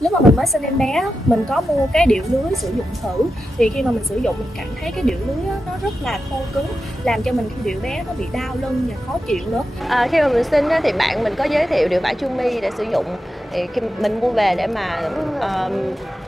lúc mà mình mới sinh em bé mình có mua cái điệu lưới sử dụng thử thì khi mà mình sử dụng mình cảm thấy cái điệu lưới nó rất là khô cứng làm cho mình khi điệu bé nó bị đau lưng và khó chịu nữa. À, khi mà mình sinh thì bạn mình có giới thiệu điệu vải chu mi để sử dụng. Thì khi mình mua về để mà uh,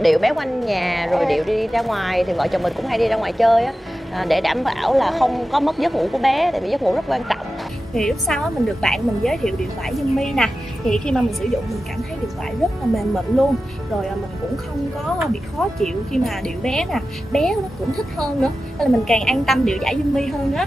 điệu bé quanh nhà rồi điệu đi ra ngoài thì vợ chồng mình cũng hay đi ra ngoài chơi á. À, để đảm bảo là không có mất giấc ngủ của bé tại vì giấc ngủ rất quan trọng thì lúc sau á mình được bạn mình giới thiệu điện thoại Yumi nè. Thì khi mà mình sử dụng mình cảm thấy điện thoại rất là mềm mịn luôn. Rồi à, mình cũng không có à, bị khó chịu khi mà điệu bé nè. Bé nó cũng thích hơn nữa nên là mình càng an tâm điệu giải Yumi hơn á.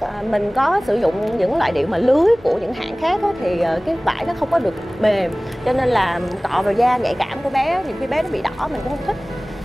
À, mình có sử dụng những loại điệu mà lưới của những hãng khác á, thì ờ, cái vải nó không có được mềm. Cho nên là cọ vào da nhạy cảm của bé thì khi bé nó bị đỏ mình cũng không thích.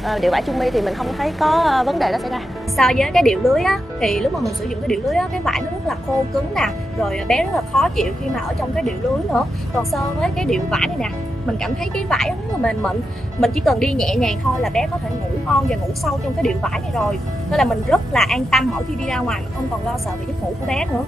Ờ, điệu vải chung mi thì mình không thấy có ờ, vấn đề đó xảy ra. So với cái điệu lưới á, thì lúc mà mình sử dụng cái điệu lưới á, cái vải nó rất là khô cứng nè, rồi ờ, bé rất là khó chịu khi mà ở trong cái điệu lưới nữa. Còn so với cái điệu vải này nè, mình cảm thấy cái vải rất là mềm mịn. Mình chỉ cần đi nhẹ nhàng thôi là bé có thể ngủ ngon và ngủ sâu trong cái điệu vải này rồi. Nên là mình rất là an tâm mỗi khi đi ra ngoài không còn lo sợ về giấc ngủ của bé nữa.